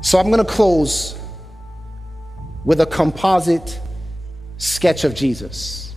So I'm going to close with a composite sketch of Jesus.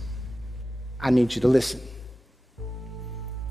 I need you to listen.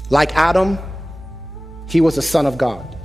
Like Adam, he was a son of God.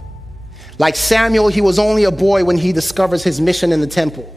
Like Samuel, he was only a boy when he discovers his mission in the temple.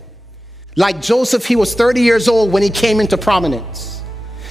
Like Joseph, he was 30 years old when he came into prominence.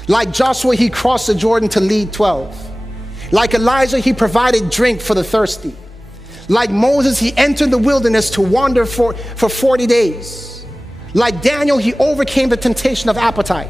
Like Joshua, he crossed the Jordan to lead 12. Like Elijah, he provided drink for the thirsty. Like Moses, he entered the wilderness to wander for, for 40 days. Like Daniel, he overcame the temptation of appetite.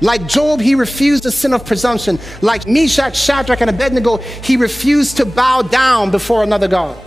Like Job, he refused the sin of presumption. Like Meshach, Shadrach, and Abednego, he refused to bow down before another God.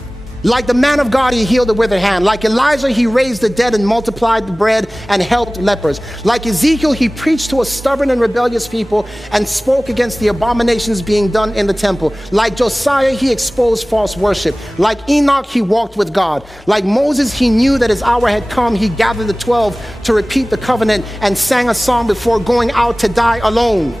Like the man of God, he healed the withered hand. Like Elijah, he raised the dead and multiplied the bread and helped lepers. Like Ezekiel, he preached to a stubborn and rebellious people and spoke against the abominations being done in the temple. Like Josiah, he exposed false worship. Like Enoch, he walked with God. Like Moses, he knew that his hour had come. He gathered the 12 to repeat the covenant and sang a song before going out to die alone.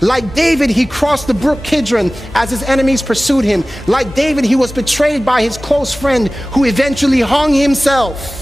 Like David, he crossed the brook Kidron as his enemies pursued him. Like David, he was betrayed by his close friend who eventually hung himself.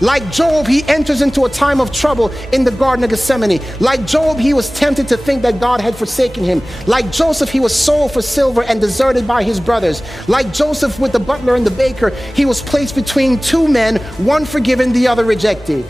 Like Job, he enters into a time of trouble in the Garden of Gethsemane. Like Job, he was tempted to think that God had forsaken him. Like Joseph, he was sold for silver and deserted by his brothers. Like Joseph with the butler and the baker, he was placed between two men, one forgiven, the other rejected.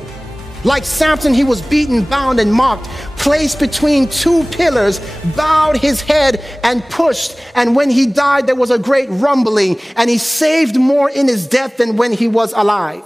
Like Samson, he was beaten, bound, and mocked, placed between two pillars, bowed his head, and pushed. And when he died, there was a great rumbling, and he saved more in his death than when he was alive.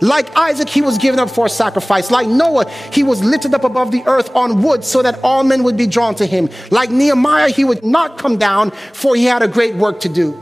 Like Isaac, he was given up for a sacrifice. Like Noah, he was lifted up above the earth on wood so that all men would be drawn to him. Like Nehemiah, he would not come down, for he had a great work to do.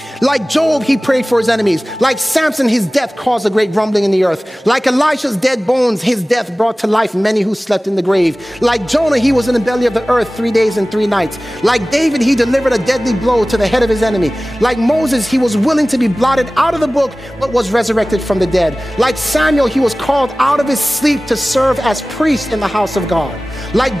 Like Job, he prayed for his enemies. Like Samson, his death caused a great rumbling in the earth. Like Elisha's dead bones, his death brought to life many who slept in the grave. Like Jonah, he was in the belly of the earth three days and three nights. Like David, he delivered a deadly blow to the head of his enemy. Like Moses, he was willing to be blotted out of the book, but was resurrected from the dead. Like Samuel, he was called out of his sleep to serve as priest in the house of God. Like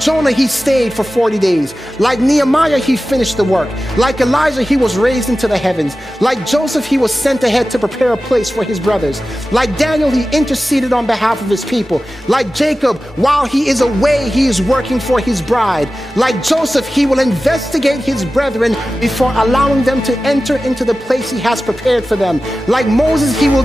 Jonah, he stayed for 40 days. Like Nehemiah, he finished the work. Like Elijah, he was raised into the heavens. Like Joseph, he was sent ahead to prepare a place for his brothers. Like Daniel, he interceded on behalf of his people. Like Jacob, while he is away, he is working for his bride. Like Joseph, he will investigate his brethren before allowing them to enter into the place he has prepared for them. Like Moses, he will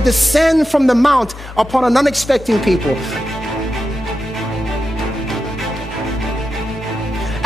descend from the mount upon an unexpected people.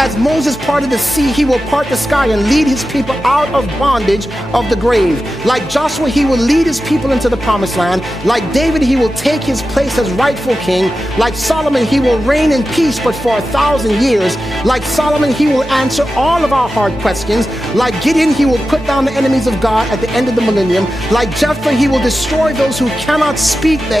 As Moses parted the sea, he will part the sky and lead his people out of bondage of the grave. Like Joshua, he will lead his people into the promised land. Like David, he will take his place as rightful king. Like Solomon, he will reign in peace, but for a thousand years. Like Solomon, he will answer all of our hard questions. Like Gideon, he will put down the enemies of God at the end of the millennium. Like Jephthah, he will destroy those who cannot speak the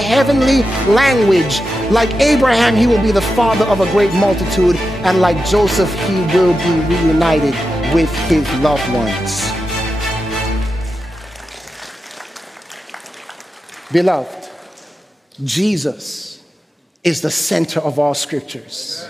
heavenly language. Like Abraham, he will be the father of a great multitude. And like Joseph, he will be reunited with his loved ones. Beloved, Jesus is the center of all scriptures.